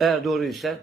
Eğer doğru ise.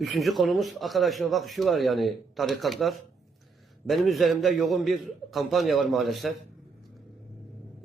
Üçüncü konumuz arkadaşlar bak şu var yani tarikatlar. Benim üzerimde yoğun bir kampanya var maalesef.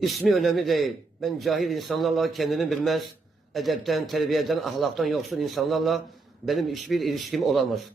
İsmi önemli değil. Ben cahil insanlarla kendini bilmez, edepten, terbiyeden, ahlaktan yoksun insanlarla benim hiçbir ilişkim olamaz.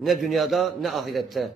Ne dünyada ne ahirette.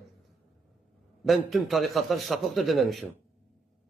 Ben tüm tarikatlar sapıktır dememişim.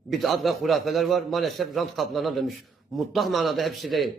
Bid'at ve hurafeler var. Maalesef rant kaplarına dönmüş. Mutlak manada hepsi değil.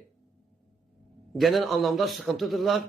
Genel anlamda sıkıntıdırlar.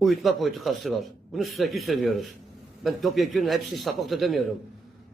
Uyutma politikası var. Bunu sürekli söylüyoruz. Ben topyekun hepsi sapıktır demiyorum.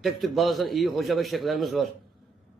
Tek tük bazen iyi hoca ve şeyhlerimiz var.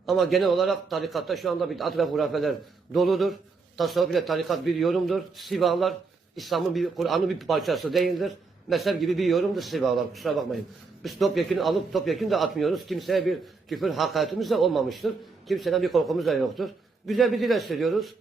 Ama genel olarak tarikatta şu anda bid'at ve hurafeler doludur. Tasavvuf ile tarikat bir yorumdur. Sivahlar İslam'ın bir Kur'an'ın bir parçası değildir. Mezhep gibi bir yorumdur sivahlar. Kusura bakmayın. Biz topyekun alıp topyekun da atmıyoruz. Kimseye bir küfür hakaretimiz de olmamıştır. Kimseden bir korkumuz da yoktur. Güzel bir dile söylüyoruz.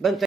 Ben